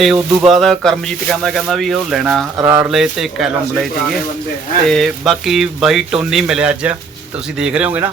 ਤੇ ਉਸ ਤੋਂ ਬਾਅਦ ਕਰਮਜੀਤ ਕਹਿੰਦਾ ਕਹਿੰਦਾ ਵੀ ਉਹ ਲੈਣਾ ਰਾੜਲੇ ਤੇ ਕੈਲਮ ਲਏ ਸੀਗੇ। ਤੇ ਬਾਕੀ ਬਾਈ ਟੋਨੀ ਮਿਲਿਆ ਅੱਜ। ਤੁਸੀਂ ਦੇਖ ਰਹੇ ਹੋਗੇ ਨਾ?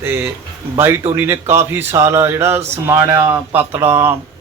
ਤੇ ਬਾਈ ਟੋਨੀ ਨੇ ਕਾਫੀ ਸਾਲ ਜਿਹੜਾ ਸਮਾਨ ਆ ਪਾਤੜਾ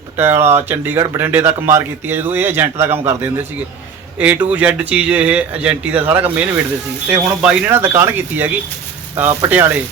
ਪਟਿਆਲਾ ਚੰਡੀਗੜ੍ਹ ਬਠਿੰਡੇ ਤੱਕ ਮਾਰ ਕੀਤੀ ਹੈ ਜਦੋਂ ਇਹ ਏਜੰਟ ਦਾ ਕੰਮ ਕਰਦੇ ਹੁੰਦੇ ਸੀਗੇ। A to Z ਚੀਜ਼ ਇਹ ਏਜੰਟੀ ਦਾ ਸਾਰਾ ਕੰਮ ਇਹ ਨਿਬੇੜਦੇ ਸੀ। ਤੇ ਹੁਣ ਬਾਈ ਨੇ ਨਾ ਦੁਕਾਨ ਕੀਤੀ ਹੈਗੀ ਪਟਿਆਲੇ।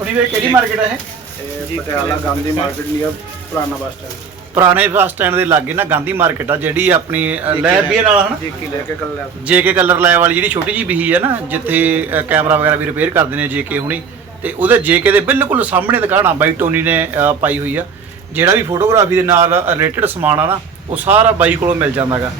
ਵੇ ਕਿਹੜੀ ਮਾਰਕੀਟ ਹੈ ਇਹ? ਇਹ ਪਟਿਆਲਾ ਗਾਂਧੀ ਮਾਰਕੀਟ ਨੀਅਰ ਪੁਰਾਣਾ ਬੱਸ ਸਟੈਂਡ ਪੁਰਾਣੇ ਬੱਸ ਸਟੈਂਡ ਦੇ ਲਾਗੇ ਨਾ ਗਾਂਧੀ ਮਾਰਕੀਟ ਆ ਜਿਹੜੀ ਆਪਣੀ ਲੈਬ ਵੀ ਨਾਲ ਹਨਾ? ਜੀ ਕੀ ਲੈ ਕੇ ਕੱਲ ਲਿਆ ਜੇਕੇ ਕਲਰ ਲੈ ਵਾਲੀ ਜਿਹੜੀ ਛੋਟੀ ਜੀ ਬਹੀ ਹੈ ਨਾ ਜਿੱਥੇ ਕੈਮਰਾ ਵਗੈਰਾ ਵੀ ਰਿਪੇਅਰ ਕਰਦੇ ਨੇ ਜੇਕੇ ਹੁਣੀ ਤੇ ਉਹਦੇ ਜੇਕੇ ਦੇ ਬਿਲਕੁਲ ਸਾਹਮਣੇ ਦੁਕਾਨ ਆ ਬਾਈ ਟੋਨੀ ਨੇ ਪਾਈ ਹੋਈ ਆ। ਜਿਹੜਾ ਵੀ ਫੋਟੋਗ੍ਰਾਫੀ ਦੇ ਨਾਲ ਰਿਲੇਟਡ ਸਮਾਨ ਆ ਨਾ ਉਹ ਸਾਰਾ ਬਾਈ ਕੋਲੋਂ ਮਿਲ ਜਾਂਦਾਗਾ।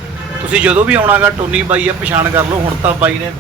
ਤੁਸੀਂ ਜਦੋਂ ਵੀ ਆਉਣਾਗਾ ਟੋਨੀ ਬਾਈ ਆ ਪਛਾਣ ਕਰ ਲਓ ਹੁਣ ਤਾਂ ਬਾਈ ਨੇ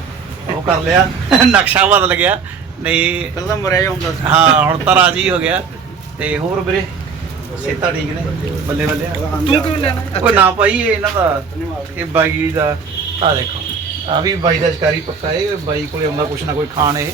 ਉਹ ਕਰ ਲਿਆ ਨਕਸ਼ਾ ਬਦਲ ਗਿਆ। ਨਹੀਂ ਪਹਿਲਾਂ ਮਰਿਆ ਹੁੰਦਾ ਸੀ। ਹਾਂ ਹੁਣ ਤਾਂ ਰਾਜੀ ਹੋ ਗਿਆ। ਤੇ ਹੋਰ ਵੀਰੇ? ਸੇਤਾ ਠੀਕ ਨੇ ਬੱਲੇ ਬੱਲੇ ਤੂੰ ਕਿਉਂ ਲੈਣਾ? ਉਹ ਨਾ ਭਾਈ ਇਹ ਇਹਨਾਂ ਦਾ ਇਹ ਬਾਈ ਦਾ ਆ ਦੇਖੋ ਆ ਵੀ ਬਾਈ ਦਾ ਸ਼ਿਕਾਰੀ ਪੱਕਾ ਇਹ ਬਾਈ ਕੋਲੇ ਆਉਂਦਾ ਕੁਛ ਨਾ ਕੋਈ ਖਾਣ ਇਹ। ਦੀ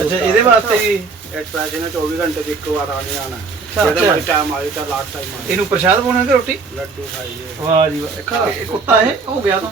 ਅੱਛਾ ਇਹਦੇ ਵਾਸਤੇ ਵੀ? ਇਸ ਪੈਸੇ ਨੇ 24 ਘੰਟੇ ਚ ਇੱਕ ਵਾਰ ਆਣੀ ਆਣਾ ਜਦੋਂ। ਮਰਜ਼ੀ ਟਾਈਮ ਆਏ ਤਾਂ ਲਾਸਟ ਟਾਈਮ ਆਏ। ਇਹਨੂੰ ਪ੍ਰਸ਼ਾਦ ਪਾਉਣਾ ਕਿ ਰੋਟੀ? ਲੱਡੂ ਖਾਈਏ ਵਾਹ ਜੀ ਵਾਹ। ਇਹ ਕੁੱਤਾ ਹੈ ਹੋ ਗਿਆ ਤਾਂ।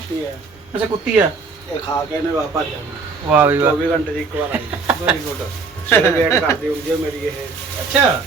ਅੱਛਾ ਕੁੱਤੀ ਆ। ਇਹ ਖਾ ਕੇ ਨੇ ਵਾਪਸ ਜਾਣਾ। ਵਾਹ ਵੀ ਵਾਹ। 24 ਘੰਟੇ ਚ ਇੱਕ ਵਾਰ ਆਈ। ਵੈਰੀ ਗੁੱਡ ਸਿਰ ਵੇਟ ਕਰਦੀ ਹੁੰਦੀ ਹੈ ਮੇਰੀ ਇਹ। ਅੱਛਾ।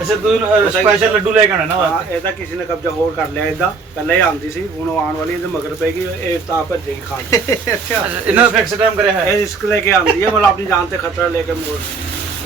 ਅੱਛਾ ਤੂੰ ਸਪੈਸ਼ਲ ਲੱਡੂ ਲੈ ਕੇ ਆਣਾ ਨਾ ਹਾਂ ਵਾਸਤੇ। ਇਹ ਤਾਂ ਕਿਸੇ ਨੇ ਕਬਜ਼ਾ ਹੋਰ ਕਰ ਲਿਆ ਇਹਦਾ। ਪਹਿਲਾਂ ਹੀ ਆਂਦੀ ਸੀ ਹੁਣ ਉਹ ਆਉਣ ਵਾਲੀ ਇਹਦੇ ਮਗਰ ਪੈਗੀ ਇਹ ਤਾਂ ਭੱਜੇਗੀ ਖਾ ਕੇ ਅੱਛਾ ਇਹਨਾਂ ਦਾ ਫਿਕਸ ਟਾਈਮ ਕਰਿਆ ਹੈ ਇਹ ਰਿਸਕ ਲੈ ਕੇ ਆਂਦੀ ਹੈ ਮਤਲਬ ਆਪਣੀ ਜਾਨ ਤੇ ਖਤਰਾ ਲੈ ਕੇ ਮੋੜ।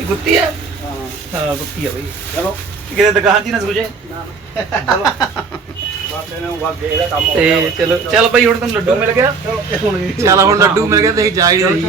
ਇਹ ਕੁੱਤੀ ਹੈ ਹਾਂ। ਹਾਂ ਕੁੱਤੀ ਆ ਬਈ। ਚਲੋ। ਕਿਤੇ ਦੁਕਾਨ 'ਚ ਹੀ ਨਾ ਸੁਝੇ ਨਾ ਨਾ। ਚਲੋ। ਬਸ ਇਹਨੇ ਵਗ ਗਏ ਇਹਦਾ ਕੰਮ ਹੋ ਤੇ ਗਿਆ। ਚਲੋ ਚੱਲ ਭਾਈ ਹੁਣ ਤੈਨੂੰ ਲੱਡੂ ਮਿਲ ਗਿਆ। ਹੁਣ ਚੱਲ ਹੁਣ ਲੱਡੂ ਮਿਲ ਗਿਆ ਦੇਖ ਜਾ ਹੀ ਰਹੀ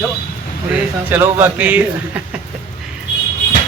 ਚਲੋ। ਚਲੋ ਬਾਕੀ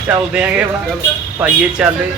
ਚੱਲਦੇ ਆਂਗੇ। ਹੁਣ ਪਾਈਏ ਚੱਲੇ।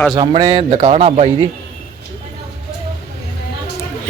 ਆ ਸਾਹਮਣੇ ਦੁਕਾਨ ਆ ਬਾਈ ਦੀ।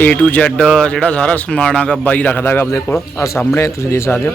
A to Z ਜਿਹੜਾ ਸਾਰਾ ਸਮਾਨ ਆਗਾ ਬਾਈ ਰੱਖਦਾਗਾ ਆਪਦੇ ਕੋਲ। ਆ ਸਾਹਮਣੇ ਤੁਸੀਂ ਦੇਖ ਸਕਦੇ ਹੋ।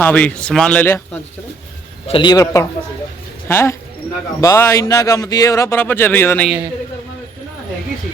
ਹਾਂ ਵੀ ਸਮਾਨ ਲੈ ਲਿਆ। ਹਾਂਜੀ ਚਲੋ। ਚੱਲੀਏ ਫਿਰ ਆਪਾਂ। ਹੈ? ਇੰਨਾ ਕੰਮ। ਬਾ ਇੰਨਾ ਕੰਮ ਦੀ ਇਹ ਉਰਾ ਪਰਾ ਭੱਜਿਆ ਫਿਰਦਾ ਨਹੀਂ ਇਹ ਤੇਰੇ ਕਰਮਾਂ ਵਿੱਚ ਨਾ ਹੈਗੀ ਸੀ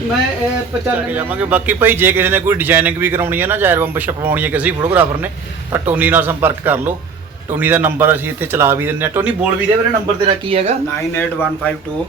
ਮੈਂ ਇਹ ਚੱਲ ਕੇ ਜਾਵਾਂਗੇ ਬਾਕੀ ਭਾਈ ਜੇ ਕਿਸੇ ਨੇ ਕੋਈ ਡਿਜ਼ਾਈਨਿੰਗ ਵੀ ਕਰਾਉਣੀ ਹੈ ਨਾ ਜਾਂ ਐਲਬਮ ਛਪਵਾਉਣੀ ਹੈ ਕਿਸੇ ਫੋਟੋਗ੍ਰਾਫਰ ਨੇ ਤਾਂ ਟੋਨੀ ਨਾਲ ਸੰਪਰਕ ਕਰ ਲਓ ਟੋਨੀ ਦਾ ਨੰਬਰ ਅਸੀਂ ਇੱਥੇ ਚਲਾ ਵੀ ਦਿੰਦੇ ਹਾਂ ਟੋਨੀ ਬੋਲ ਵੀ ਦੇ ਵੀਰੇ ਨੰਬਰ ਤੇਰਾ ਕੀ ਹੈਗਾ 98152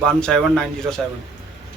17907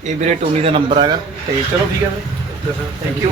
ਇਹ ਵੀਰੇ ਟੋਨੀ ਦਾ ਨੰਬਰ ਹੈਗਾ ਤੇ ਚਲੋ ਠੀਕ ਹੈ ਵੀਰੇ ਥੈਂਕ ਯੂ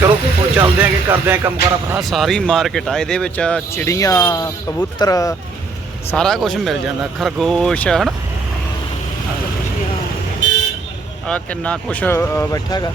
ਚਲੋ ਹੁਣ ਚੱਲਦੇ ਆਂਗੇ ਕਰਦੇ ਆਂ ਕੰਮ ਕਾਰ ਆਪਣਾ ਆਹ ਸਾਰੀ ਮਾਰਕੀਟ ਆ ਇਹਦੇ ਵਿੱਚ ਚਿੜੀਆਂ ਕਬੂਤਰ ਸਾਰਾ ਕੁਝ ਮਿਲ ਜਾਂਦਾ ਖਰਗੋਸ਼ ਹਨ ਆ ਕਿੰਨਾ ਕੁਝ ਬੈਠਾ ਹੈਗਾ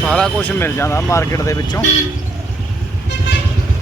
ਸਾਰਾ ਕੁਝ ਮਿਲ ਜਾਂਦਾ ਮਾਰਕੀਟ ਦੇ ਵਿੱਚੋਂ।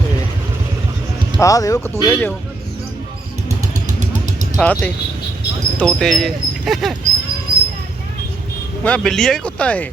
ਤੇ ਆਹ ਦੇਖੋ ਕਤੂਰੇ ਜਿਹੋ ਆਹ ਤੇ ਤੋਤੇ ਜੇ। ਉਹ ਬਿੱਲੀ ਹੈ ਕਿ ਕੁੱਤਾ ਹੈ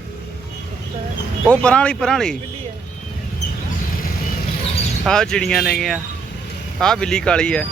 ਉਹ ਪਰਾਂ ਵਾਲੀ ਪਰਾਂ ਵਾਲੀ। ਆਹ ਚਿੜੀਆਂ ਨੇ ਗਿਆ ਆਹ ਬਿੱਲੀ ਕਾਲੀ ਹੈ।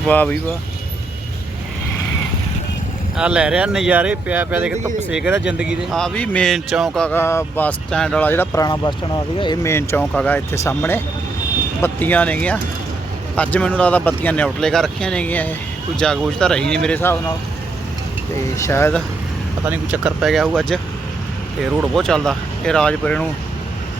ਵਾਹ ਵੀ ਵਾਹ। ਆ ਲੈ ਰਿਹਾ ਨਜ਼ਾਰੇ ਪਿਆ ਪਿਆ ਦੇਖ, ਧੁੱਪ ਸੇਕ ਰਿਹਾ ਜ਼ਿੰਦਗੀ ਦੇ। ਆ ਵੀ ਮੇਨ ਚੌਂਕ ਆਗਾ ਬੱਸ ਸਟੈਂਡ ਵਾਲਾ, ਜਿਹੜਾ ਪੁਰਾਣਾ ਬੱਸ ਸਟੈਂਡ ਆ ਸੀਗਾ, ਇਹ ਮੇਨ ਚੌਂਕ ਆਗਾ ਇੱਥੇ ਸਾਹਮਣੇ। ਬੱਤੀਆਂ ਨੇਗੀਆਂ ਅੱਜ ਮੈਨੂੰ ਲੱਗਦਾ ਬੱਤੀਆਂ ਨਿਊਟਲੇ ਕਰ ਰੱਖੀਆਂ ਨੇਗੀਆਂ ਇਹ ਕੋਈ ਜਾਗੋਜ ਤਾਂ ਰਹੀ ਨਹੀਂ ਮੇਰੇ ਹਿਸਾਬ ਨਾਲ। ਤੇ ਸ਼ਾਇਦ ਪਤਾ ਨਹੀਂ ਕੋਈ ਚੱਕਰ ਪੈ ਗਿਆ ਹੋਊ ਅੱਜ। ਤੇ ਰੋਡ ਬਹੁਤ ਚੱਲਦਾ, ਇਹ ਰਾਜਪੁਰੇ ਨੂੰ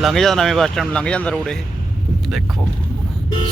ਲੰਘ ਜਾਂਦਾ, ਨਵੇਂ ਬੱਸ ਸਟੈਂਡ ਲੰਘ ਜਾਂਦਾ ਰੋਡ ਇਹ। ਦੇਖੋ,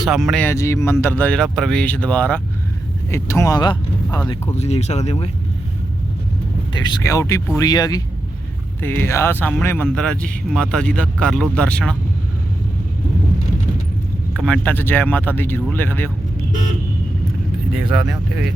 ਸਾਹਮਣੇ ਆ ਜੀ ਮੰਦਿਰ ਦਾ ਜਿਹੜਾ ਪ੍ਰਵੇਸ਼ ਦੁਆਰ ਆ, ਇੱਥੋਂ ਆਗਾ। ਆ ਦੇਖੋ, ਤੁਸੀਂ ਦੇਖ ਸਕਦੇ ਹੋਗੇ। ਤੇ ਸਿਕਿਉਰਿਟੀ ਪੂਰੀ ਆ ਗਈ ਤੇ ਆ ਸਾਹਮਣੇ ਮੰਦਿਰ ਆ ਜੀ, ਮਾਤਾ ਜੀ ਦਾ ਕਰ ਲਓ ਦਰਸ਼ਨ। ਕਮੈਂਟਾਂ 'ਚ ਜੈ ਮਾਤਾ ਦੀ ਜਰੂਰ ਲਿਖ ਦਿਓ। ਤੁਸੀਂ ਦੇਖ ਸਕਦੇ ਹੋ, ਤੇ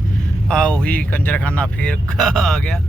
ਆ ਉਹੀ ਕੰਜਰਖਾਨਾ ਫੇਰ ਆ ਗਿਆ।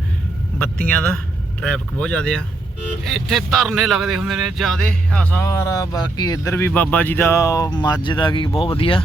ਬੱਤੀਆਂ ਦਾ ਟ੍ਰੈਫਿਕ ਬਹੁਤ ਜ਼ਿਆਦਾ ਆ। ਇੱਥੇ ਧਰਨੇ ਲੱਗਦੇ ਹੁੰਦੇ ਨੇ ਜਿਆਦੇ। ਆ ਸਾਰਾ ਬਾਕੀ ਇੱਧਰ ਵੀ ਬਾਬਾ ਜੀ ਦਾ ਮੱਝ ਦਾ ਗਈ, ਬਹੁਤ ਵਧੀਆ।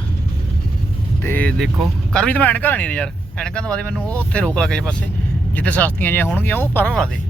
ਤੇ ਦੇਖੋ ਕਰਮੀ ਤਾਂ ਐਨਕਾਂ ਨਹੀਂ ਨੇ ਯਾਰ। ਐਨਕਾਂ ਤੋਂ ਬਾਅਦ ਮੈਨੂੰ, ਉਹ ਉੱਥੇ ਰੋਕ ਲਾ ਕਿਸੇ ਪਾਸੇ। ਜਿੱਥੇ ਸਸਤੀਆਂ ਜਿਹੀਆਂ ਹੋਣਗੀਆਂ, ਉਹ ਪਰਾਂ ਲਾ ਦੇ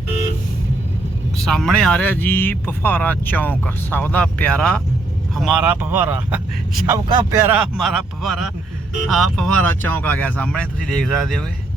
ਸਾਹਮਣੇ ਆ ਰਿਹਾ ਜੀ ਪਫਾਰਾ ਚੌਂਕ। ਸਭ ਦਾ ਪਿਆਰਾ, ਹਮਾਰਾ ਪਫਾਰਾ ਸਭ ਦਾ ਪਿਆਰਾ, ਹਮਾਰਾ ਪਫਾਰਾ ਆ ਪਫਾਰਾ ਚੌਂਕ ਆ ਗਿਆ ਸਾਹਮਣੇ, ਤੁਸੀਂ ਦੇਖ ਸਕਦੇ ਹੋਗੇ।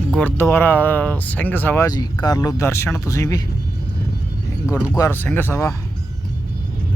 ਗੁਰਦੁਆਰਾ ਸਿੰਘ ਸਭਾ ਜੀ, ਕਰ ਲਓ ਦਰਸ਼ਨ ਤੁਸੀਂ ਵੀ। ਗੁਰਦੁਆਰਾ ਸਿੰਘ ਸਭਾ।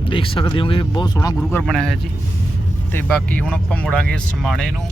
ਦੇਖ ਸਕਦੇ ਹੋਗੇ, ਬਹੁਤ ਸੋਹਣਾ ਗੁਰੂ ਘਰ ਬਣਿਆ ਹੋਇਆ ਜੀ। ਤੇ ਬਾਕੀ ਹੁਣ ਆਪਾਂ ਮੁੜਾਂਗੇ ਸਮਾਣੇ ਨੂੰ।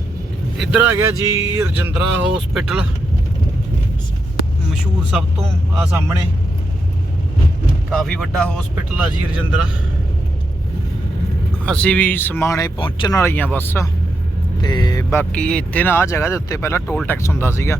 ਇੱਧਰ ਆ ਗਿਆ ਜੀ, ਰਜਿੰਦਰਾ ਹਸਪੀਟਲ ਮਸ਼ਹੂਰ ਸਭ ਤੋਂ ਆ ਸਾਹਮਣੇ। ਕਾਫੀ ਵੱਡਾ ਹਸਪੀਟਲ ਆ ਜੀ ਰਜਿੰਦਰਾ। ਅਸੀਂ ਵੀ ਸਮਾਣੇ ਪਹੁੰਚਣ ਵਾਲੀ ਆ ਬਸ। ਤੇ ਬਾਕੀ ਇੱਥੇ ਨਾ ਆ ਜਗ੍ਹਾ ਦੇ ਉੱਤੇ ਪਹਿਲਾਂ ਟੋਲ ਟੈਕਸ ਹੁੰਦਾ ਸੀਗਾ।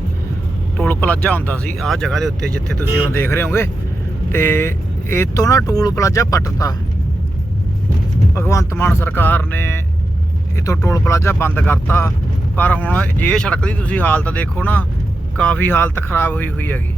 ਟੋਲ ਪਲਾਜ਼ਾ ਹੁੰਦਾ ਸੀ, ਆਹ ਜਗ੍ਹਾ ਦੇ ਉੱਤੇ ਜਿੱਥੇ ਤੁਸੀਂ ਹੁਣ ਦੇਖ ਰਹੇ ਹੋਗੇ ਤੇ ਇਹ ਤੋਂ ਨਾ ਟੋਲ ਪਲਾਜ਼ਾ ਪੱਟਤਾ। ਭਗਵੰਤ ਮਾਨ ਸਰਕਾਰ ਨੇ ਇਥੋਂ ਟੋਲ ਪਲਾਜ਼ਾ ਬੰਦ ਕਰਤਾ। ਪਰ ਹੁਣ ਜੇ ਸੜਕ ਦੀ ਤੁਸੀਂ ਹਾਲਤ ਦੇਖੋ ਨਾ, ਕਾਫੀ ਹਾਲਤ ਖਰਾਬ ਹੋਈ ਹੋਈ ਹੈਗੀ।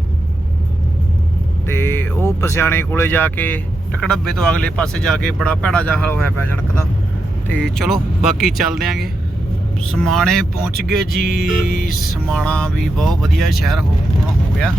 ਤੇ ਉਹ ਪਸਿਆਣੇ ਕੋਲੇ ਜਾ ਕੇ ਟਕੜੱਬੇ ਤੋਂ ਅਗਲੇ ਪਾਸੇ ਜਾ ਕੇ ਬੜਾ ਭੈੜਾ ਜਿਹਾ ਹੋਇਆ ਪਿਆ ਸੜਕ ਦਾ। ਤੇ ਚਲੋ, ਬਾਕੀ ਚੱਲਦੇ ਆਂਗੇ। ਸਮਾਣੇ ਪਹੁੰਚ ਗਏ ਜੀ। ਸਮਾਣਾ ਵੀ ਬਹੁਤ ਵਧੀਆ ਸ਼ਹਿਰ ਹੋ ਹੁਣ ਹੋ ਗਿਆ।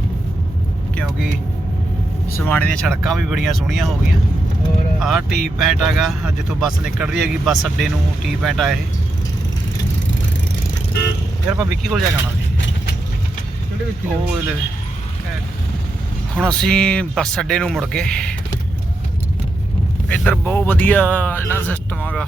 ਕਿਉਂਕਿ ਸਮਾਣੇ ਦੀਆਂ ਸੜਕਾਂ ਵੀ ਬੜੀਆਂ ਸੋਹਣੀਆਂ ਹੋ ਗਈਆਂ। ਆਹ ਟੀ ਪੈਂਟ ਹੈਗਾ ਜਿੱਥੋਂ ਬੱਸ ਨਿਕਲ ਰਹੀ ਹੈਗੀ ਬੱਸ ਅੱਡੇ ਨੂੰ ਟੀ ਪੈਂਟ ਆ ਇਹ। ਫਿਰ ਆਪਾਂ ਵਿੱਕੀ ਕੋਲ ਜਾ ਕੇ ਆਉਣਾ ਸੀ ਕਿਹੜੇ ਵਿੱਚ ਉਹ ਲੈ। ਹੁਣ ਅਸੀਂ ਬੱਸ ਅੱਡੇ ਨੂੰ ਮੁੜ ਗਏ। ਇੱਧਰ ਬਹੁਤ ਵਧੀਆ ਜਿਹੜਾ ਸਿਸਟਮ ਹੈਗਾ।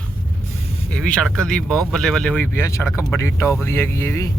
ਇਹ ਵੀ ਸੜਕ ਦੀ ਬਹੁਤ ਬੱਲੇ ਬੱਲੇ ਹੋਈ ਪਈ ਹੈ ਸੜਕ ਬੜੀ ਟੌਪ ਦੀ ਹੈਗੀ ਇਹ ਵੀ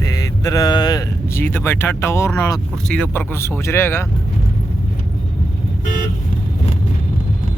ਤੇ ਇੱਧਰ ਜੀਤ ਬੈਠਾ ਟੌਰ ਨਾਲ, ਕੁਰਸੀ ਦੇ ਉੱਪਰ ਕੁਝ ਸੋਚ ਰਿਹਾ ਹੈਗਾ।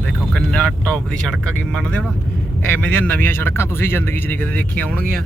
ਦੇਖੋ ਕਿੰਨਾ ਟੌਪ ਦੀ ਸੜਕ ਆ, ਕੀ ਮੰਨਦੇ ਹੋ ਨਾ? ਐਵੇਂ ਦੀਆਂ ਨਵੀਆਂ ਸੜਕਾਂ ਤੁਸੀਂ ਜ਼ਿੰਦਗੀ 'ਚ ਨਹੀਂ ਕਦੇ ਦੇਖੀਆਂ ਹੋਣਗੀਆਂ।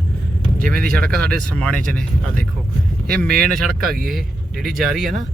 ਜਿਵੇਂ ਦੀ ਸੜਕ ਸਾਡੇ ਸਮਾਣੇ 'ਚ ਨੇ ਆ ਦੇਖੋ। ਇਹ ਮੇਨ ਸੜਕ ਹੈਗੀ ਇਹ, ਜਿਹੜੀ ਜਾ ਰਹੀ ਹੈ ਨਾ।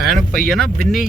ਐਨ ਪਈ ਆ ਨਾ ਬਿੰਨੀ,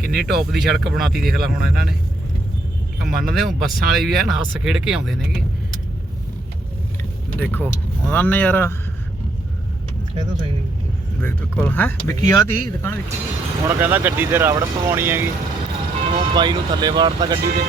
ਕਿੰਨੀ ਟੌਪ ਦੀ ਸੜਕ ਬਣਾਤੀ ਦੇਖ ਲੈ ਹੁਣ ਇਹਨਾਂ ਨੇ। ਮੰਨਦੇ ਹੋ ਬੱਸਾਂ ਵਾਲੇ ਵੀ ਐਨ ਹੱਸ ਖੇਡ ਕੇ ਆਉਂਦੇ ਨੇਗੇ। ਦੇਖੋ ਉਹਦਾ ਨਜ਼ਾਰਾ। ਇਹ ਤਾਂ ਸਹੀ ਨਹੀਂ ਬਿਲਕੁਲ ਹੈ? ਵਿੱਕੀ ਆ ਤੀ ਦੁਕਾਨ ਵਿੱਕੀ ਹੁਣ ਕਹਿੰਦਾ ਗੱਡੀ ਤੇ ਰਾਵੜ ਪਵਾਉਣੀ ਹੈਗੀ। ਉਹ ਬਾਈ ਨੂੰ ਥੱਲੇ ਵਾੜਤਾ ਗੱਡੀ ਤੇ।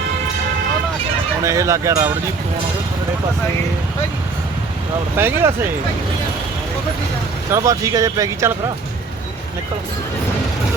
ਹੁਣ ਇਹ ਲੱਗ ਗਿਆ ਰਾਵੜ ਜੀ ਪਵਾਉਣ। ਉਹਦੇ ਥੱਲੇ ਪਾਸੇ ਰਾਵੜ ਪੈ ਗਈ ਵੈਸੇ? ਚਲ ਬਾ ਠੀਕ ਹੈ ਜੇ ਪੈ ਗਈ ਚੱਲ ਫਿਰ। ਨਿਕਲ।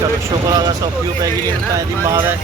ਚਲ ਸ਼ੁਕਰ ਆਗਾ ਸੌਖੀਓ ਪੈ ਗਈ ਨਹੀਂ ਤਾਂ ਇਹਦੀ ਮਾਰ ਹੈ।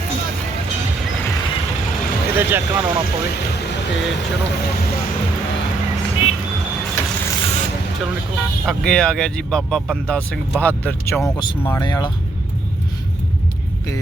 ਇਹਦੇ ਚੈੱਕ ਨਾ ਲਾਉਣਾ ਪਵੇ। ਤੇ ਚਲੋ। ਚਲੋ ਨਿਕਲੋ। ਅੱਗੇ ਆ ਗਿਆ ਜੀ ਬਾਬਾ ਬੰਦਾ ਸਿੰਘ ਬਹਾਦਰ ਚੌਂਕ ਸਮਾਣੇ ਵਾਲਾ। ਤੇ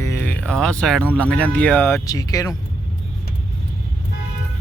ਆਹ ਸਾਈਡ ਨੂੰ ਲੰਘ ਜਾਂਦੀ ਆ ਚੀਕੇ ਨੂੰ।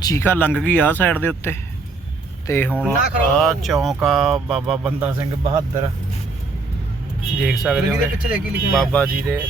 ਚੀਕਾ ਲੰਘ ਗਈ ਆਹ ਸਾਈਡ ਦੇ ਉੱਤੇ। ਤੇ ਹੁਣ। ਆਹ ਚੌਂਕ ਆ ਬਾਬਾ ਬੰਦਾ ਸਿੰਘ ਬਹਾਦਰ। ਤੁਸੀਂ ਦੇਖ ਸਕਦੇ ਹੋ ਬਾਬਾ ਜੀ ਦੇ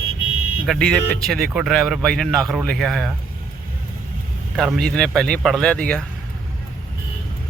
ਗੱਡੀ ਦੇ ਪਿੱਛੇ ਦੇਖੋ ਡਰਾਈਵਰ ਬਾਈ ਨੇ ਨਖਰੋ ਲਿਖਿਆ ਹੋਇਆ। ਕਰਮਜੀਤ ਨੇ ਪਹਿਲਾਂ ਹੀ ਪੜ ਲਿਆ ਸੀਗਾ।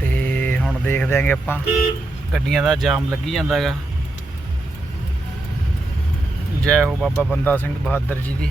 ਤੇ ਹੁਣ ਦੇਖਦੇ ਆਂਗੇ ਆਪਾਂ ਗੱਡੀਆਂ ਦਾ ਜਾਮ ਲੱਗੀ ਜਾਂਦਾ ਹੈਗਾ ਜੈ ਹੋ ਬਾਬਾ ਬੰਦਾ ਸਿੰਘ ਬਹਾਦਰ ਜੀ ਦੀ।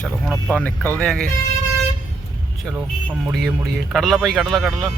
ਚਲੋ ਹੁਣ ਆਪਾਂ ਨਿਕਲਦੇ ਆਂਗੇ ਚਲੋ ਆਪਾਂ ਮੁੜੀਏ ਮੁੜੀਏ। ਕੱਢ ਲਾ ਭਾਈ, ਕੱਢ ਲਾ ਕੱਢ ਲਾ।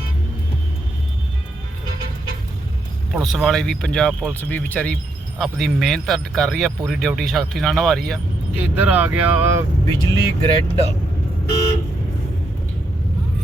ਪੁਲਿਸ ਵਾਲੇ ਵੀ, ਪੰਜਾਬ ਪੁਲਿਸ ਵੀ ਵਿਚਾਰੀ ਆਪਣੀ ਮਿਹਨਤ ਕਰ ਰਹੀ ਆ, ਪੂਰੀ ਡਿਊਟੀ ਸ਼ਕਤੀ ਨਾਲ ਨਿਭਾ ਰਹੀ ਆ। ਇੱਧਰ ਆ ਗਿਆ ਬਿਜਲੀ ਗ੍ਰਿਡ।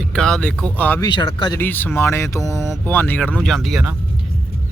ਇੱਕ ਆ ਦੇਖੋ ਆ ਵੀ ਸੜਕ ਆ ਜਿਹੜੀ ਸਮਾਣੇ ਤੋਂ ਭਵਾਨੀਗੜ੍ਹ ਨੂੰ ਜਾਂਦੀ ਆ ਨਾ।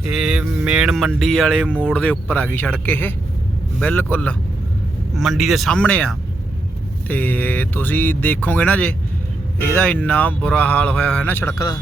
ਇਹ ਮੇਨ ਮੰਡੀ ਵਾਲੇ ਮੋੜ ਦੇ ਉੱਪਰ ਆ ਗਈ ਸੜਕ ਇਹ, ਬਿਲਕੁਲ। ਮੰਡੀ ਦੇ ਸਾਹਮਣੇ ਆ। ਤੇ ਤੁਸੀਂ ਦੇਖੋਗੇ ਨਾ ਜੇ, ਇਹਦਾ ਇੰਨਾ ਬੁਰਾ ਹਾਲ ਹੋਇਆ ਹੋਇਆ ਨਾ ਸੜਕ ਦਾ।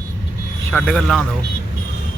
ਛੱਡ ਗੱਲਾਂ ਦੋ।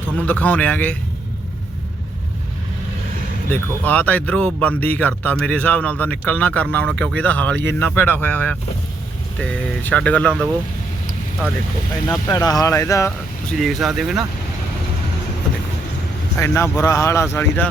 ਤੁਹਾਨੂੰ ਦਿਖਾਉਣੇ ਆਂਗੇ। ਦੇਖੋ, ਆ ਤਾਂ ਇਧਰੋਂ ਬੰਦ ਹੀ ਕਰਤਾ, ਮੇਰੇ ਹਿਸਾਬ ਨਾਲ ਤਾਂ ਨਿਕਲਣਾ ਕਰਨਾ ਹੁਣ, ਕਿਉਂਕਿ ਇਹਦਾ ਹਾਲ ਹੀ ਇੰਨਾ ਭੈੜਾ ਹੋਇਆ ਹੋਇਆ। ਤੇ ਛੱਡ ਗੱਲਾਂ ਦਵੋ। ਆ ਦੇਖੋ, ਇੰਨਾ ਭੈੜਾ ਹਾਲ ਹੈ ਇਹਦਾ, ਤੁਸੀਂ ਦੇਖ ਸਕਦੇ ਹੋਗੇ ਨਾ। ਦੇਖੋ, ਇੰਨਾ ਬੁਰਾ ਹਾਲ ਆ ਸਾਲੀ ਦਾ।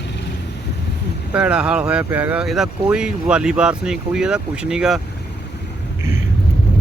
ਭੈੜਾ ਹਾਲ ਹੋਇਆ ਪਿਆ ਹੈਗਾ। ਇਹਦਾ ਕੋਈ ਵਾਲੀ ਬਾਰਸ ਨਹੀਂ, ਕੋਈ ਇਹਦਾ ਕੁਛ ਨਹੀਂਗਾ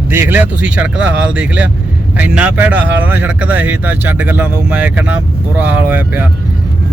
ਦੇਖ ਲਿਆ ਤੁਸੀਂ ਸੜਕ ਦਾ ਹਾਲ, ਦੇਖ ਲਿਆ। ਇੰਨਾ ਭੈੜਾ ਹਾਲ ਨਾ ਸੜਕ ਦਾ, ਇਹ ਤਾਂ ਛੱਡ ਗੱਲਾਂ ਦੋ ਮੈਂ ਕਹਿੰਦਾ ਬੁਰਾ ਹਾਲ ਹੋਇਆ ਪਿਆ।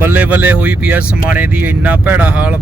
ਬੱਲੇ ਬੱਲੇ ਹੋਈ ਪਈ ਆ ਸਮਾਣੇ ਦੀ ਇੰਨਾ ਭੈੜਾ ਹਾਲ।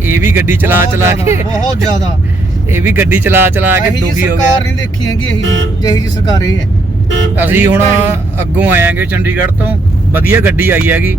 ਇਹ ਵੀ ਗੱਡੀ ਚਲਾ ਚਲਾ ਕੇ ਬਹੁਤ ਜ਼ਿਆਦਾ। ਇਹ ਵੀ ਗੱਡੀ ਚਲਾ ਚਲਾ ਕੇ ਦੁਖੀ ਹੋ ਸਰਕਾਰ ਗਿਆ ਨਹੀਂ ਦੇਖੀ ਹੈਗੀ ਇਹੀ ਜਿਹੀ ਜੀ ਸਰਕਾਰ ਇਹ ਹੈ। ਅਸੀਂ ਹੁਣ ਅੱਗੋਂ ਆਇਆਂਗੇ ਚੰਡੀਗੜ੍ਹ ਤੋਂ। ਵਧੀਆ ਗੱਡੀ ਆਈ ਹੈਗੀ।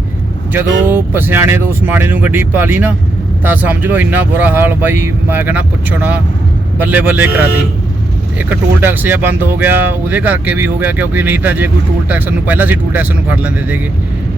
ਜਦੋਂ ਪਸਿਆਣੇ ਤੋਂ ਉਸਮਾਣੇ ਨੂੰ ਗੱਡੀ ਪਾ ਲਈ ਨਾ ਤਾਂ ਸਮਝ ਲਓ ਇੰਨਾ ਬੁਰਾ ਹਾਲ ਬਾਈ ਮੈਂ ਕਹਿੰਦਾ ਪੁੱਛੋ ਨਾ ਬੱਲੇ ਬੱਲੇ ਕਰਾਤੀ। ਇੱਕ ਟੂਲ ਟੈਕਸ ਜਿਹਾ ਬੰਦ ਹੋ ਗਿਆ ਉਹਦੇ ਕਰਕੇ ਵੀ ਹੋ ਗਿਆ ਕਿਉਂਕਿ ਨਹੀਂ ਤਾਂ ਜੇ ਕੋਈ ਟੂਲ ਟੈਕਸ ਨੂੰ ਪਹਿਲਾਂ ਸੀ ਟੂਲ ਟੈਕਸ ਨੂੰ ਫੜ ਲੈਂਦੇ ਸੀਗੇ।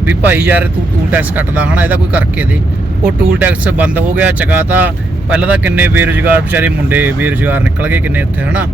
ਵੀ ਭਾਈ ਯਾਰ ਤੂੰ ਟੂਲ ਟੈਕਸ ਕੱਟਦਾ ਹਨਾ, ਇਹਦਾ ਕੋਈ ਕਰਕੇ ਦੇ। ਉਹ ਟੂਲ ਟੈਕਸ ਬੰਦ ਹੋ ਗਿਆ, ਚਕਾਤਾ। ਪਹਿਲਾਂ ਤਾਂ ਕਿੰਨੇ ਬੇਰੁਜ਼ਗਾਰ ਵਿਚਾਰੇ ਮੁੰਡੇ ਬੇਰੁਜ਼ਗਾਰ ਨਿਕਲ ਗਏ ਕਿੰਨੇ ਉੱਥੇ, ਹਨਾ?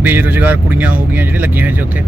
ਬੇਰੁਜ਼ਗਾਰ ਕੁੜੀਆਂ ਹੋ ਗਈਆਂ ਜਿਹੜੀਆਂ ਲੱਗੀਆਂ ਹੋਈਆਂ ਸੀ ਉੱਥੇ।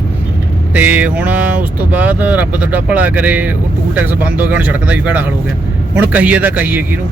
ਤੇ ਹੁਣ ਉਸ ਤੋਂ ਬਾਅਦ ਰੱਬ ਤੁਹਾਡਾ ਭਲਾ ਕਰੇ, ਉਹ ਟੂਲ ਟੈਕਸ ਬੰਦ ਹੋ ਗਿਆ, ਹੁਣ ਸੜਕ ਦਾ ਵੀ ਭੈੜਾ ਹਾਲ ਹੋ ਗਿਆ। ਹੁਣ ਕਹੀਏ ਤਾਂ ਕਹੀਏ ਕਿਹਨੂੰ?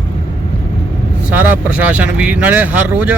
ਸਾਰਾ ਪ੍ਰਸ਼ਾਸਨ ਵੀ, ਨਾਲੇ ਹਰ ਰੋਜ਼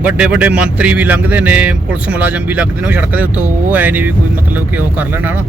ਵੱਡੇ ਵੱਡੇ ਮੰਤਰੀ ਵੀ ਲੰਘਦੇ ਨੇ, ਪੁਲਿਸ ਮੁਲਾਜ਼ਮ ਵੀ ਲੱਗਦੇ ਨੇ, ਉਹ ਸੜਕ ਦੇ ਉੱਤੋਂ ਉਹ ਐ ਨਹੀਂ ਵੀ ਕੋਈ ਮਤਲਬ ਕਿ ਉਹ ਕਰ ਲੈਣਾ ਨਾ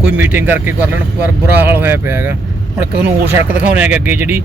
ਕੋਈ ਮੀਟਿੰਗ ਕਰਕੇ ਕਰ ਲੈਣ, ਪਰ ਬੁਰਾ ਹਾਲ ਹੋਇਆ ਪਿਆ ਹੈਗਾ। ਹੁਣ ਤੁਹਾਨੂੰ ਉਹ ਸੜਕ ਦਿਖਾਉਣੇ ਆ ਕਿ ਅੱਗੇ ਜਿਹੜੀ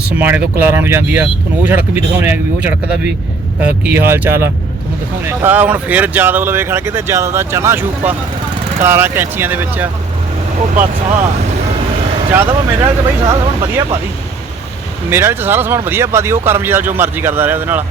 ਸਮਾਣੇ ਤੋਂ ਕਲਾਰਾਂ ਨੂੰ ਜਾਂਦੀ ਆ। ਤੁਹਾਨੂੰ ਉਹ ਸੜਕ ਵੀ ਦਿਖਾਉਣੇ ਆ ਕਿ ਵੀ ਉਹ ਸੜਕ ਦਾ ਵੀ ਕੀ ਹਾਲ ਚਾਲ ਆ। ਤੁਹਾਨੂੰ ਦਿਖਾਉਣੇ ਆ ਹੁਣ ਫੇਰ ਜਾਦਵ ਲਵੇ ਖੜ ਕੇ ਤੇ ਜਾਦਵ ਦਾ ਚਨਾ ਸ਼ੂਪਾ ਕਲਾਰਾਂ ਕੈਂਚੀਆਂ ਦੇ ਵਿੱਚ। ਆ। ਉਹ ਬਸ, ਹਾਂ। ਜਾਦਵ ਮੇਰੇ ਵਾਲੇ ਤੇ ਬਈ ਸਾਰਾ ਸਮਾਨ ਵਧੀਆ ਪਾ ਦੀ। ਮੇਰੇ ਵਾਲੇ ਚ ਸਾਰਾ ਸਮਾਨ ਵਧੀਆ ਪਾ ਦੀ, ਉਹ ਕਰਮ ਜੀ ਨਾਲ ਜੋ ਮਰਜ਼ੀ ਕਰਦਾ ਰਿਹਾ ਉਹਦੇ ਨਾਲ।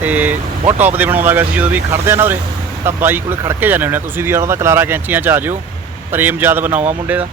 ਤੇ ਬਹੁਤ ਟੌਪ ਦੇ ਬਣਾਉਂਦਾ ਗਾ ਸੀ, ਜਦੋਂ ਵੀ ਖੜਦੇ ਆ ਨਾ ਉਰੇ, ਤਾਂ ਬਾਈ ਕੋਲੇ ਖੜ ਕੇ ਜਾਂਦੇ ਹੁੰਦੇ ਆ। ਤੁਸੀਂ ਵੀ ਉਹਨਾਂ ਦਾ ਕਲਾਰਾ ਕੈਂਚੀਆਂ ਚ ਆ ਜਿਓ। ਪ੍ਰੇਮ ਯਾਦ ਬਣਾਓ ਆ ਮੁੰਡੇ ਦਾ।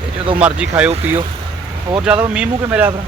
ਤੇ ਜਦੋਂ ਮਰਜ਼ੀ ਖਾਇਓ, ਪੀਓ। ਹੋਰ ਜ਼ਿਆਦਾ ਮੀਂਹ ਮੂੰਹ ਕੇ ਮੇਰਾ ਫਿਰ?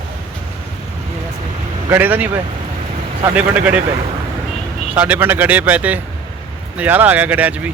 ਗੜੇ ਤਾਂ ਨਹੀਂ ਪਏ? ਸਾਡੇ ਪਿੰਡ ਗੜੇ ਪਏ। ਸਾਡੇ ਪਿੰਡ ਗੜੇ ਪਏ ਤੇ ਨਜ਼ਾਰਾ ਆ ਗਿਆ ਗੜਿਆਂ 'ਚ ਵੀ।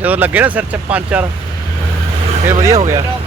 ਜਦੋਂ ਲੱਗੇ ਨਾ ਸਿਰ 'ਚ ਪੰਜ ਚਾਰ, ਫਿਰ ਵਧੀਆ ਹੋ ਗਿਆ।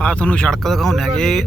ਆ ਤੁਹਾਨੂੰ ਸੜਕ ਦਿਖਾਉਂਦੇ ਆ ਕਿ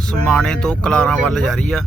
ਸਮਾਣੇ ਤੋਂ ਕਲਾਰਾਂ ਵੱਲ ਜਾ ਰਹੀ ਆ।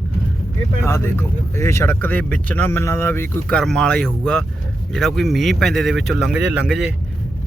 ਆ ਦੇਖੋ, ਇਹ ਸੜਕ ਦੇ ਵਿੱਚ ਨਾ ਮੈਨੂੰ ਦਾ ਵੀ ਕੋਈ ਕਰਮ ਵਾਲਾ ਹੀ ਹੋਊਗਾ। ਜਿਹੜਾ ਕੋਈ ਮੀਂਹ ਪੈਂਦੇ ਦੇ ਵਿੱਚੋਂ ਲੰਘ ਜੇ ਲੰਘ ਜੇ।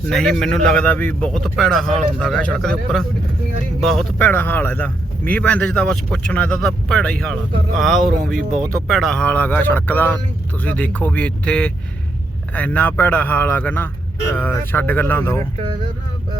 ਨਹੀਂ ਮੈਨੂੰ ਲੱਗਦਾ ਵੀ ਬਹੁਤ ਭੈੜਾ ਹਾਲ ਹੁੰਦਾਗਾ ਸੜਕ ਦੇ ਉੱਪਰ। ਬਹੁਤ ਭੈੜਾ ਹਾਲ ਆ ਇਹਦਾ। ਮੀਂਹ ਪੈਂਦੇ ਚ ਤਾਂ ਬਸ ਪੁੱਛਣਾ ਇਹਦਾ ਤਾਂ ਭੈੜਾ ਹੀ ਹਾਲ ਆ। ਆ ਉਰੋਂ ਵੀ ਬਹੁਤ ਭੈੜਾ ਹਾਲ ਆਗਾ ਸੜਕ ਦਾ। ਤੁਸੀਂ ਦੇਖੋ ਵੀ ਇੱਥੇ ਇੰਨਾ ਭੈੜਾ ਹਾਲ ਆਗਾ ਨਾ ਛੱਡ ਗੱਲਾਂ ਦੋ।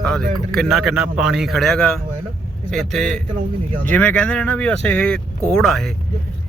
ਆ ਦੇਖੋ ਕਿੰਨਾ ਕਿੰਨਾ ਪਾਣੀ ਖੜਿਆਗਾ। ਇੱਥੇ ਜਿਵੇਂ ਕਹਿੰਦੇ ਨੇ ਨਾ ਵੀ ਅਸੇ ਇਹ ਕੋੜ ਆ ਇਹ।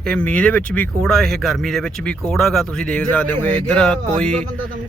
ਇਹ ਮੀਂਹ ਦੇ ਵਿੱਚ ਵੀ ਕੋੜ ਆ ਇਹ ਗਰਮੀ ਦੇ ਵਿੱਚ ਵੀ ਕੋੜ ਆਗਾ ਤੁਸੀਂ ਦੇਖ ਸਕਦੇ ਹੋਗੇ ਇੱਧਰ ਕੋਈ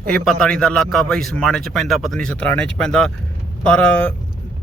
ਇਹ ਪਤਾ ਨਹੀਂ ਦਾ ਇਲਾਕਾ ਭਾਈ ਸਮਾਣੇ ਚ ਪੈਂਦਾ ਪਤਾ ਨਹੀਂ ਸਤਰਾਣੇ ਚ ਪੈਂਦਾ ਪਰ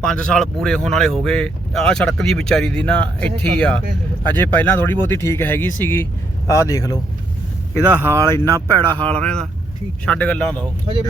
5 ਸਾਲ ਪੂਰੇ ਹੋਣ ਵਾਲੇ ਹੋ ਗਏ ਆਹ ਸੜਕ ਦੀ ਵਿਚਾਰੀ ਦੀ ਨਾ ਇੱਥੇ ਹੀ ਆ। ਅਜੇ ਪਹਿਲਾਂ ਥੋੜੀ ਬਹੁਤੀ ਠੀਕ ਹੈਗੀ ਸੀਗੀ ਆਹ ਦੇਖ ਲਓ। ਇਹਦਾ ਹਾਲ ਇੰਨਾ ਭੈੜਾ ਹਾਲ ਆ ਇਹਦਾ। ਛੱਡ ਗੱਲਾਂ ਦਾ।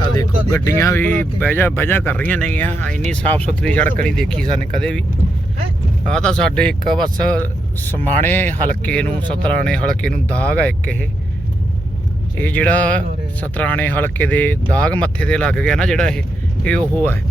ਆ ਦੇਖੋ ਗੱਡੀਆਂ ਵੀ ਬਹਿਜਾ ਬਹਿਜਾ ਕਰ ਰਹੀਆਂ ਨੇਗੀਆਂ ਇੰਨੀ ਸਾਫ਼ ਸੁਥਰੀ ਸੜਕ ਨਹੀਂ ਦੇਖੀ ਸਾਨੇ ਕਦੇ ਵੀ। ਆ ਤਾਂ ਸਾਡੇ ਇੱਕ ਬਸ ਸਮਾਣੇ ਹਲਕੇ ਨੂੰ ਸਤਰਾਣੇ ਹਲਕੇ ਨੂੰ ਦਾਗ ਆ ਇੱਕ ਇਹ। ਇਹ ਜਿਹੜਾ ਸਤਰਾਣੇ ਹਲਕੇ ਦੇ ਦਾਗ ਮੱਥੇ ਤੇ ਲੱਗ ਗਿਆ ਨਾ ਜਿਹੜਾ ਇਹ ਇਹ ਉਹ ਹੈ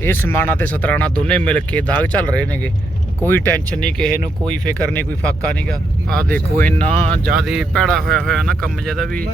ਇਹ ਸਮਾਣਾ ਤੇ ਸਤਰਾਣਾ ਦੋਨੇ ਮਿਲ ਕੇ ਦਾਗ ਚੱਲ ਰਹੇ ਨੇਗੇ। ਕੋਈ ਟੈਨਸ਼ਨ ਨਹੀਂ ਕਿਸੇ ਨੂੰ ਕੋਈ ਫਿਕਰ ਨਹੀਂ ਕੋਈ ਫਾਕਾ ਨਹੀਂਗਾ ਆ ਦੇਖੋ ਇੰਨਾ ਜ਼ਿਆਦੇ ਭੈੜਾ ਹੋਇਆ ਹੋਇਆ ਨਾ ਕੰਮ ਜਿਹਦਾ ਵੀ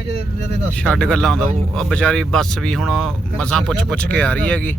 ਛੱਡ ਗੱਲਾਂ ਦਾ ਉਹ। ਵਿਚਾਰੀ ਬੱਸ ਵੀ ਹੁਣ ਮਸਾਂ ਪੁੱਛ ਪੁੱਛ ਕੇ ਆ ਰਹੀ ਹੈਗੀ।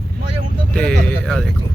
ਤੇ ਆ ਦੇਖੋ।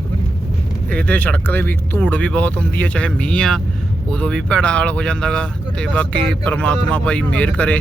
ਇਹਦੇ ਸੜਕ ਦੇ ਵੀ ਧੂੜ ਵੀ ਬਹੁਤ ਹੁੰਦੀ ਹੈ ਚਾਹੇ ਮੀਂਹ ਆ ਉਦੋਂ ਵੀ ਭੈੜਾ ਹਾਲ ਹੋ ਜਾਂਦਾਗਾ ਤੇ ਬਾਕੀ ਪ੍ਰਮਾਤਮਾ ਭਾਈ ਮਿਹਰ ਕਰੇ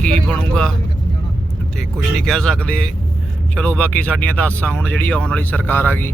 ਕੀ ਬਣੂਗਾ? ਤੇ ਕੁਝ ਨਹੀਂ ਕਹਿ ਸਕਦੇ। ਚਲੋ ਬਾਕੀ ਸਾਡੀਆਂ ਤਾਂ ਆਸਾਂ ਹੁਣ ਜਿਹੜੀ ਆਉਣ ਵਾਲੀ ਸਰਕਾਰ ਆ ਗਈ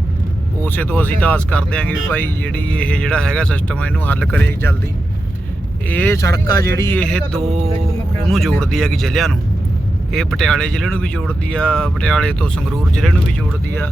ਉਸੇ ਤੋਂ ਅਸੀਂ ਤਾਂ ਆਸ ਕਰਦੇ ਆਂਗੇ ਵੀ ਭਾਈ ਜਿਹੜੀ ਇਹ ਜਿਹੜਾ ਹੈਗਾ ਸਿਸਟਮ ਇਹਨੂੰ ਹੱਲ ਕਰੇ ਜਲਦੀ। ਇਹ ਸੜਕ ਜਿਹੜੀ ਇਹ ਦੋ ਉਹਨੂੰ ਜੋੜਦੀ ਹੈਗੀ ਜ਼ਿਲ੍ਹਿਆਂ ਨੂੰ। ਇਹ ਪਟਿਆਲੇ ਜ਼ਿਲ੍ਹੇ ਨੂੰ ਵੀ ਜੋੜਦੀ ਆ ਪਟਿਆਲੇ ਤੋਂ ਸੰਗਰੂਰ ਜ਼ਿਲ੍ਹੇ ਨੂੰ ਵੀ ਜੋੜਦੀ ਆ।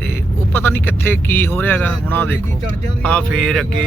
ਤੇ ਉਹ ਪਤਾ ਨਹੀਂ ਕਿੱਥੇ ਕੀ ਹੋ ਰਿਹਾ ਹੈਗਾ ਹੁਣ ਆ ਦੇਖੋ। ਆ ਫੇਰ ਅੱਗੇ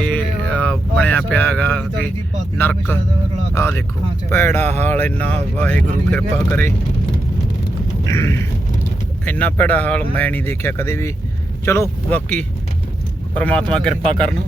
ਬਣਿਆ ਪਿਆ ਹੈਗਾ ਅੱਗੇ ਨਰਕ। ਆ ਦੇਖੋ ਭੈੜਾ ਹਾਲ ਇੰਨਾ ਵਾਹਿਗੁਰੂ ਕਿਰਪਾ ਕਰੇ। ਇੰਨਾ ਭੈੜਾ ਹਾਲ ਮੈਂ ਨਹੀਂ ਦੇਖਿਆ ਕਦੇ ਵੀ। ਚਲੋ ਬਾਕੀ ਪਰਮਾਤਮਾ ਕਿਰਪਾ ਕਰਨ।